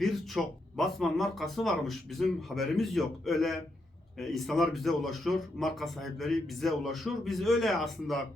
birçok Batman markası varmış. Bizim haberimiz yok. Öyle e, insanlar bize ulaşıyor, marka sahipleri bize ulaşıyor. Biz öyle aslında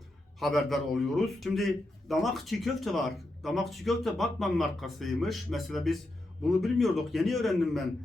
haberdar oluyoruz. Şimdi damak çiğ köfte var. Damak çiğ köfte Batman markasıymış. Mesela biz bunu bilmiyorduk. Yeni öğrendim ben.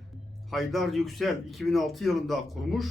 Haydar Yüksel 2006 yılında kurmuş.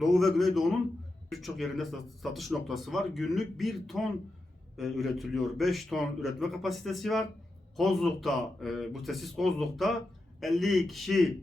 Doğu ve Güneydoğu'nun birçok yerinde sat- satış noktası var. Günlük 1 ton e, üretiliyor. 5 ton üretme kapasitesi var. Kozluk'ta, e, bu tesis Kozluk'ta 50 kişi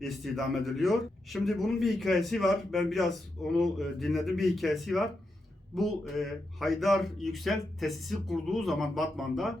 istihdam ediliyor. Şimdi bunun bir hikayesi var. Ben biraz onu e, dinledim. Bir hikayesi var. Bu e, Haydar Yüksel tesisi kurduğu zaman Batman'da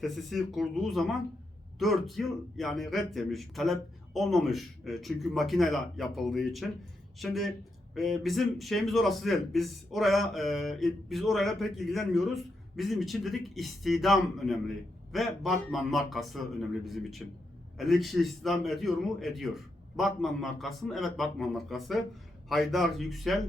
tesisi kurduğu zaman 4 yıl yani red yemiş. Talep olmamış. E, çünkü makineyle yapıldığı için. Şimdi e, bizim şeyimiz orası değil. Biz oraya e, biz orayla pek ilgilenmiyoruz. Bizim için dedik istihdam önemli ve Batman markası önemli bizim için. 50 kişi istihdam ediyor mu? Ediyor. Batman markası mı? Evet Batman markası. Haydar Yüksel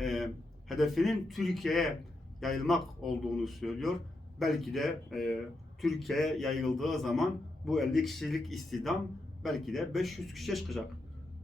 e, hedefinin Türkiye'ye yayılmak olduğunu söylüyor. Belki de e, Türkiye'ye yayıldığı zaman bu 50 kişilik istihdam belki de 500 kişiye çıkacak.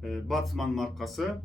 E, Batman markası.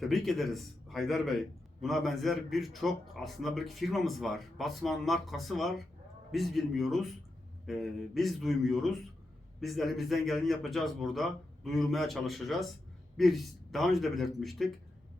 Tebrik ederiz Haydar Bey. Buna benzer birçok aslında belki firmamız var. Batman markası var. Biz bilmiyoruz. E, biz duymuyoruz. Biz elimizden geleni yapacağız burada. Duyurmaya çalışacağız. Bir, daha önce de belirtmiştik.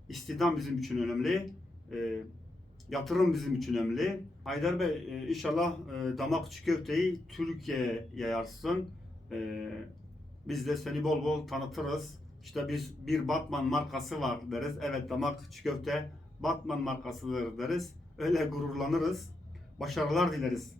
İstihdam bizim için önemli. E, yatırım bizim için önemli. Haydar Bey e, inşallah e, damak çiğ köfteyi Türkiye'ye yayarsın. E, biz de seni bol bol tanıtırız. İşte biz bir Batman markası var deriz. Evet damak çiğ köfte Batman markasıdır deriz. Öyle gururlanırız. Başarılar dileriz.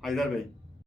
Haydar Bey.